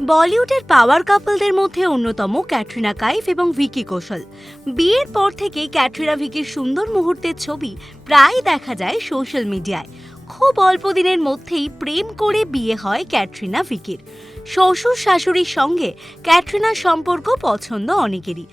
বলিউডের পাওয়ার কাপলদের মধ্যে অন্যতম ক্যাটরিনা কাইফ এবং ভিকি কৌশল। বিয়ের পর থেকে ক্যাটরিনা ভিকির সুন্দর মুহূর্তের ছবি প্রায় দেখা যায় সোশ্যাল মিডিয়ায়। খুব অল্প দিনের মধ্যেই প্রেম করে বিয়ে হয় ক্যাটরিনা ভিকির। শ্বশুর শাশুড়ির সঙ্গে ক্যাটরিনার সম্পর্ক পছন্দ অনেকেরই।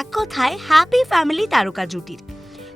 এক কথায় হ্যাপি ফ্যামিলি তারকা জুটির।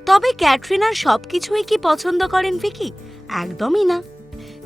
তবে ক্যাটরিনার সবকিছুই কি পছন্দ করেন ভিকি? একদমই না।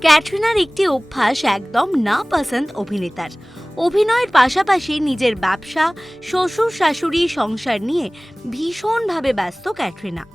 ক্যাটরিনার একটি অভ্যাস একদম না পছন্দ অভিনেতার। অভিনয়ের পাশাপাশি নিজের ব্যবসা, শ্বশুর, শাশুড়ি, সংসার নিয়ে ভীষণভাবে ব্যস্ত ক্যাটরিনা।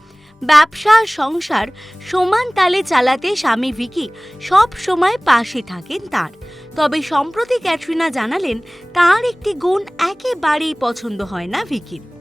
ব্যবসা, সংসার সমান তালে চালাতে স্বামী ভিকি সব সময় পাশে থাকেন তার। তবে সম্প্রতি ক্যাটরিনা জানালেন, তার একটি গুণ একেবারেই পছন্দ হয় না ভিকির।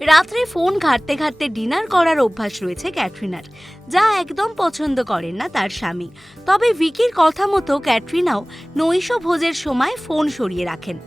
রাত্রে ফোন ঘাটতে ঘাটতে ডিনার করার অভ্যাস রয়েছে ক্যাটরিনার, যা একদম পছন্দ করেন না তার স্বামী। তবে ভিকির কথা মতো ক্যাটরিনাও নৈশ ভোজের সময় ফোন সরিয়ে রাখেন।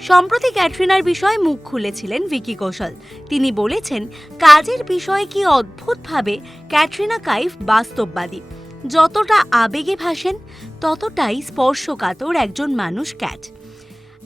সম্প্রতি ক্যাটরিনার বিষয়ে মুখ খুলেছিলেন ভিকি কৌশল। তিনি বলেছেন, কাজের বিষয়ে কি অদ্ভুতভাবে ক্যাটরিনা কাইফ বাস্তববাদী। যতটা আবেগে ভাসেন, ততটাই স্পর্শকাতর একজন মানুষ ক্যাট।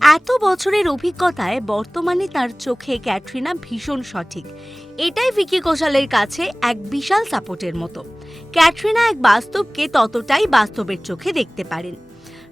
এত বছরের অভিজ্ঞতায় বর্তমানে তার চোখে ক্যাটরিনা ভীষণ সঠিক। এটাই ভিকি কৌশলের কাছে এক বিশাল সাপোর্টের মতো। ক্যাটরিনা এক বাস্তবকে ততটাই বাস্তবের চোখে দেখতে পারেন।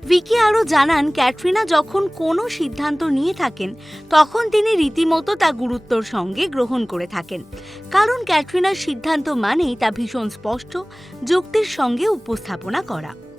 ভিকি আরও জানান, ক্যাটরিনা যখন কোনো সিদ্ধান্ত নিয়ে থাকেন, তখন তিনি রীতিমতো তা গুরুত্বর সঙ্গে গ্রহণ করে থাকেন। কারণ ক্যাটরিনার সিদ্ধান্ত মানেই তা ভীষণ স্পষ্ট, যুক্তির সঙ্গে উপস্থাপনা করা।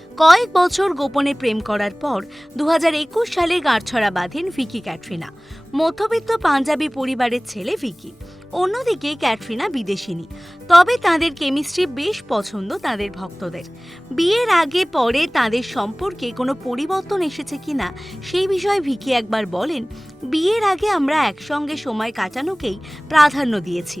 কয়েক বছর গোপনে প্রেম করার পর দু হাজার একুশ সালে গাঁটছড়া বাঁধেন ভিকি ক্যাটরিনা। মধ্যবিত্ত পাঞ্জাবি পরিবারের ছেলে ভিকি। অন্যদিকে ক্যাটরিনা বিদেশিনী। তবে তাদের কেমিস্ট্রি বেশ পছন্দ তাদের ভক্তদের। বিয়ের আগে পরে তাদের সম্পর্কে কোনো পরিবর্তন এসেছে কিনা সেই বিষয়ে ভিকি একবার বলেন, বিয়ের আগে আমরা একসঙ্গে সময় কাটানোকেই প্রাধান্য দিয়েছি।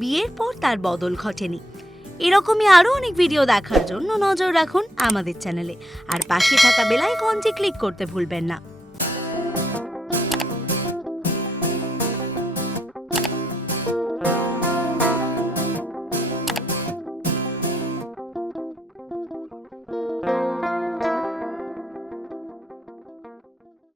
বিয়ের পর তার বদল ঘটেনি। এরকমই আরও অনেক ভিডিও দেখার জন্য নজর রাখুন আমাদের চ্যানেলে আর পাশে থাকা বেলায় আইকনটি ক্লিক করতে ভুলবেন না।